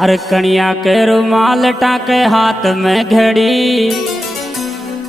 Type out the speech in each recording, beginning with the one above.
अर कनिया के रुमाल टाके हाथ में घड़ी।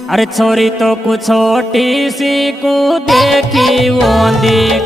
अरे छोरी तो कुछ छोटी सी को देखी वो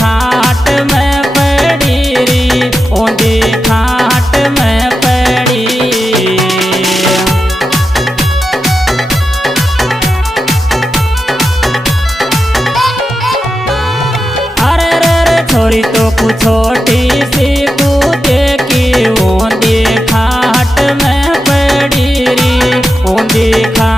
खाट में पड़ी री। ओंदी खाट में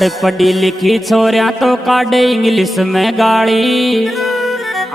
अरे पढ़ी लिखी छोरिया तो काढ़े इंग्लिश में गाली।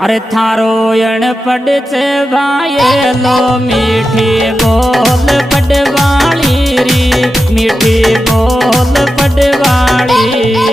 अरे थारोयण पढ़ चे भाई, लो मीठी बोल पढ़ वाली री। मीठी बोल पढ़ वाली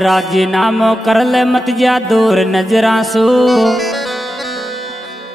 राजीनामो कर ले मत जा दूर नजरा सो।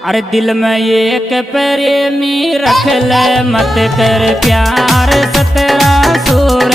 अरे दिल में एक प्रेमी रख ले मत कर प्यार सतरा सूर।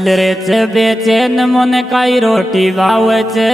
दिल रे चे बेचैन मन कई रोटी बावे चे।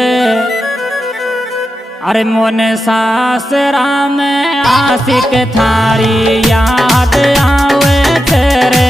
अरे मन सास राम आशिक थारी याद आवे तेरे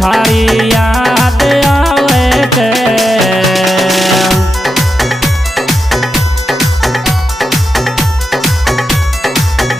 थारी याद आवे तेरे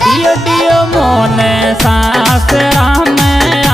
दियो दियो मन सास राम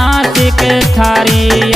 आशिक थारी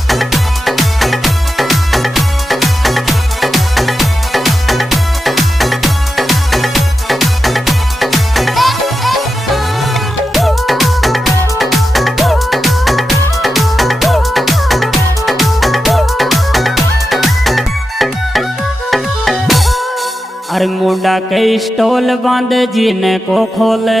बूढ़ा कई स्टोल बंद जीने को खोले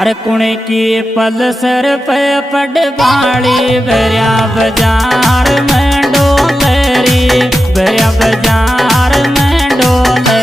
अरे कुण की पल सर पे पड बाली बरिया बाज़ार में डोलेरी बरिया बाज़ार में डोले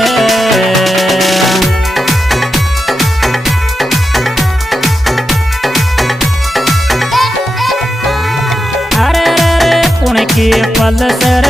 अरे अरे कुण की पल सर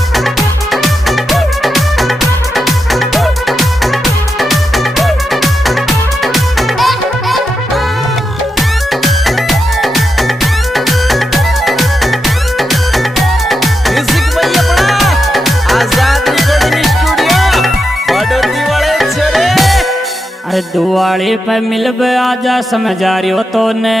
अरे दुआली पे मिलब आजा, समझा तो ने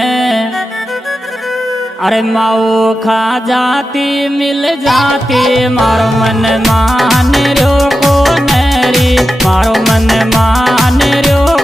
अरे माओ खा जाती, मिल जाती, मारो मन मान रो को नरी मारो मन मान रो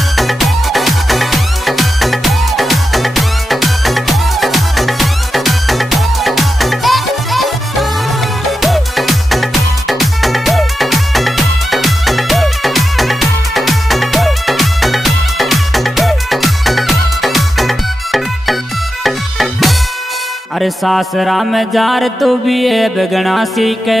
अरे सासरा में जार तू भी है बगना सीखे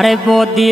अरे बोदी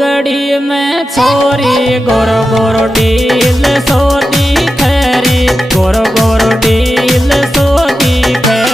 गड़ी में छोरी, गोरो गोरो डील सोती खरी गोरो गोरो डील सोती खैर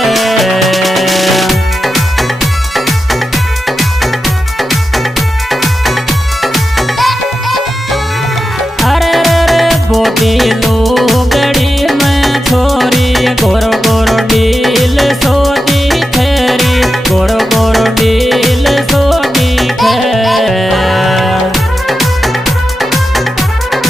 अरे रे बोदी गड़ी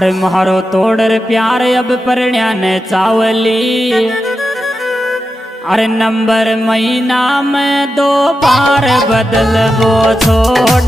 अरे मारो तोड़र प्यार अब परण्या ने चावली। अरे नंबर महीना में दो बार बदल वो छोड़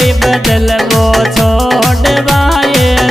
रे बदल वो छोड़ वायली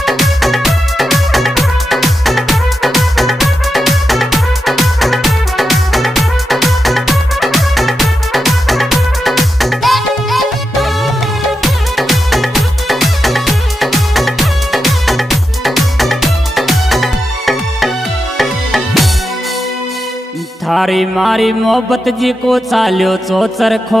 थारी मारी मोहब्बत जी को चालियो चो चरखो।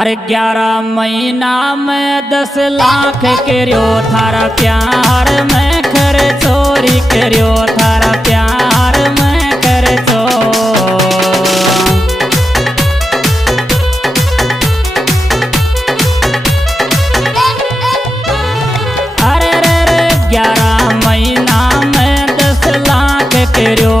अरे ग्यारह महीना में दस लाख करियो थारा प्यार में खर चोरी करियो थारा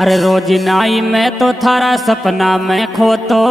अरे रोज नाई में तो थारा सपना में खो तो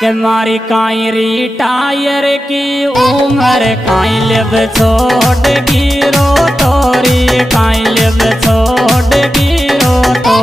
के मारी काई रिटायर की उम्र काई लेब छोड़ गिरो तोरी, काई लेब छोड़ गिरो तो।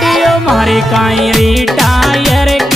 डियो मारी काई रिटायर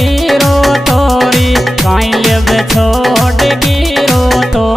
गिरो तोरी काई लेब छोड़ गिरो तो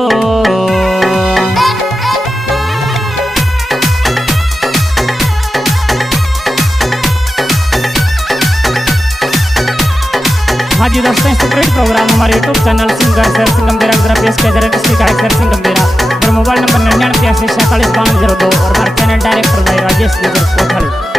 हाँ जी, दोस्तों, इस प्रोग्राम हमारे यूट्यूब चैनल सिंगर सर सिंगम देरा गुजरा पेश किया जा किसी का सर सिंगम देरा और मोबाइल नंबर निन्यानवे सैंतालीस पाँच ज़ीरो दो और हमारे चैनल डायरेक्टर भाई राजेश कोठाली।